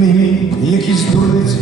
Мені якісь дурниці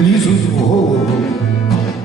лізуть в голову,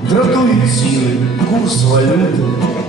дратують ціни, курс валюти,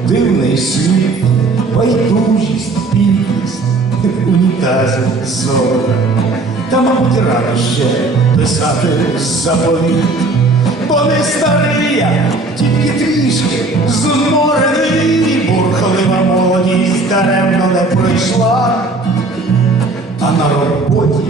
дивний світ, байдужість, підлість, унітази, золота. Та, мабуть, рано ще писати заповіт. Бо не старий я, тільки трішки зморений, бурхлива молодість даремно не пройшла. На роботі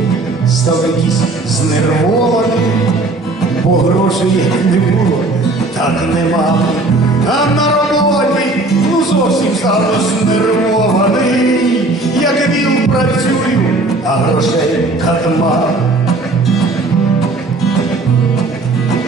став якийсь знервований, бо грошей як не було, так нема. А на роботі ну зовсім став знервований, як віл працюю, а грошей катма.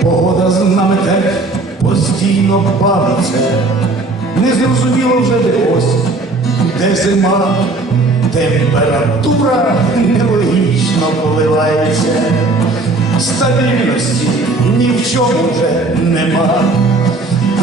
Погода з нами теж постійно бавиться, не зрозуміло вже де осінь, де зима, температура нелогічно поливається, стабільності ні в чому вже нема.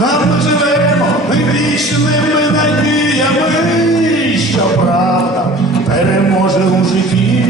А ми живемо вічними надіями, що правда переможе у житті.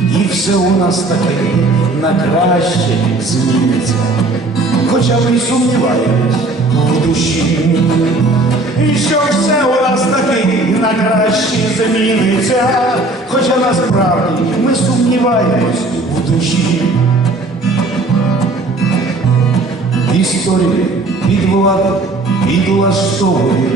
І все у нас таке на краще зміниться, хоча ми й сумніваємось в душі, і що все у нас таки на краще зміниться, хоча насправді ми сумніваємось в душі. Історію під владу підлаштовує,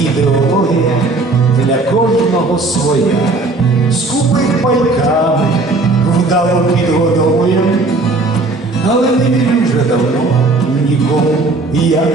ідеологія для кожного своя, скупить пайками, вдало підгодовує, але не вірю вже давно нікому. Я,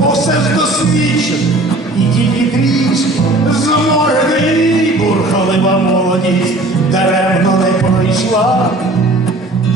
бо все ж досвідчений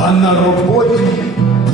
А на роботі,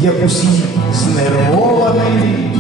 як усі знервований,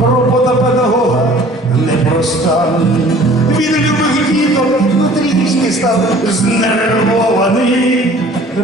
робота педагога непроста. Від любих діток ну трішки став знервований.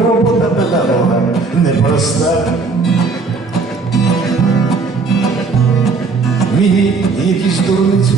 Робота педагога непроста. Мені якісь дурниці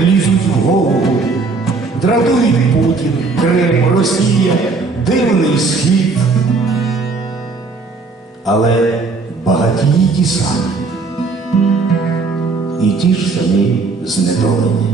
лізуть в голову, дратують Путін, Крим, Росія, дивний схід. Але багатії ті самі, і ті ж самі знедолені.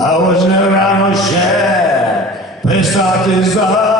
А отже рано ще писати заповідь.